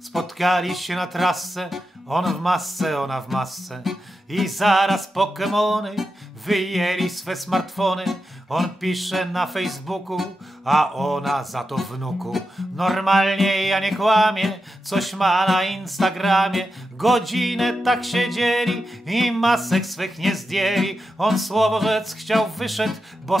Spotkali się na trasce, on w masce, ona w masce. I zaraz Pokemony wyjęli swe smartfony. On pisze na Facebooku, a ona za to wnuku. Normalnie ja nie kłamie, coś ma na Instagramie. Godzinę tak siedzieli i masek swych nie zdjęli. On słowo rzec chciał wyszedł, bo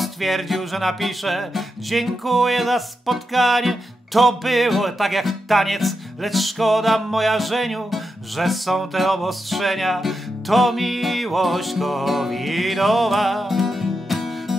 stwierdził, że napisze. Dziękuję za spotkanie, to było tak jak taniec, lecz szkoda moja żeniu, że są te obostrzenia. To miłość covidowa,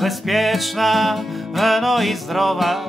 bezpieczna, no i zdrowa.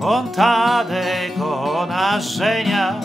On Tadek, ona Żenia,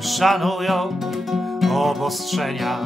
szanują obostrzenia.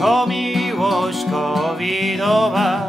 To miłość covidowa,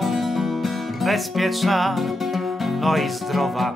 bezpieczna, no i zdrowa.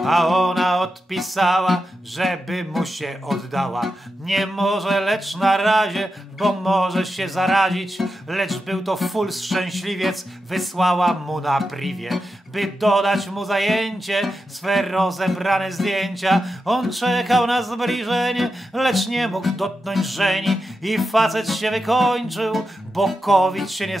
A ona odpisała, żeby mu się oddała. Nie może, lecz na razie, bo może się zarazić. Lecz był to full szczęśliwiec, wysłała mu na privie, by dodać mu zajęcie, swe rozebrane zdjęcia. On czekał na zbliżenie, lecz nie mógł dotknąć żeni i facet się wykończył, bo COVID się nie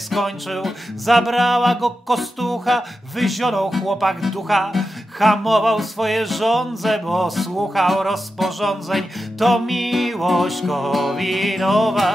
skończył. Zabrała go kostucha, wyzionął chłopak ducha, hamował swoje żądze, bo słuchał rozporządzeń. To miłość covidowa,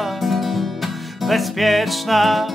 bezpieczna,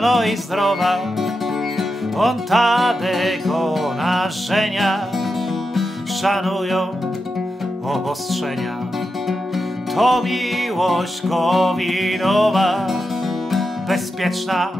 no i zdrowa. On Tadek, ona Żenia, szanują obostrzenia. To miłość covidowa, bezpieczna,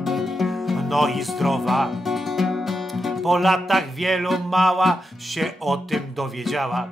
no i zdrowa. Po latach wielu mała się o tym dowiedziała,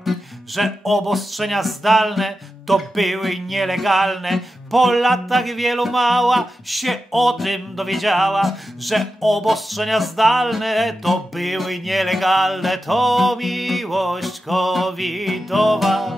że obostrzenia zdalne to były nielegalne. Po latach wielu mała się o tym dowiedziała, że obostrzenia zdalne to były nielegalne. To miłość covidowa,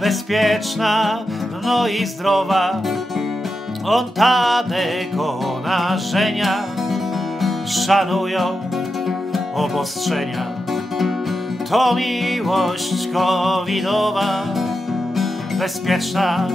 bezpieczna, no i zdrowa. On Tadek, ona Żenia, szanują obostrzenia. To miłość covidowa, bezpieczna,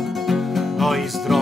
no i zdrowa.